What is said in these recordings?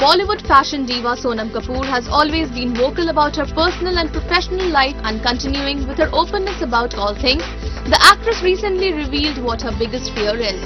Bollywood fashion diva Sonam Kapoor has always been vocal about her personal and professional life and continuing with her openness about all things, the actress recently revealed what her biggest fear is.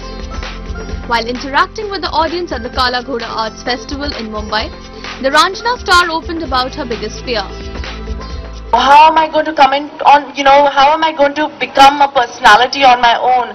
While interacting with the audience at the Kala Ghoda Arts Festival in Mumbai, the Raanjhanaa star opened about her biggest fear. how am I going to come in on, you know, how am I going to become a personality on my own?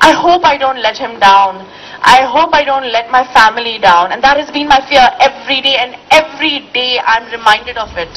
I hope I don't let him down. I hope I don't let my family down. And that has been my fear every day and every day I'm reminded of it.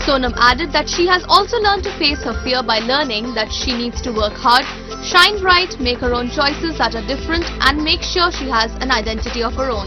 Sonam added that she has also learned to face her fear by learning that she needs to work hard, shine bright, make her own choices that are different and make sure she has an identity of her own.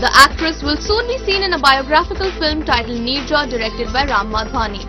The actress will soon be seen in a biographical film titled Neerja directed by Ram Madhvani.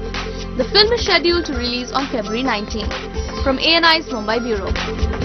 The film is scheduled to release on February 19. From ANI's Mumbai Bureau.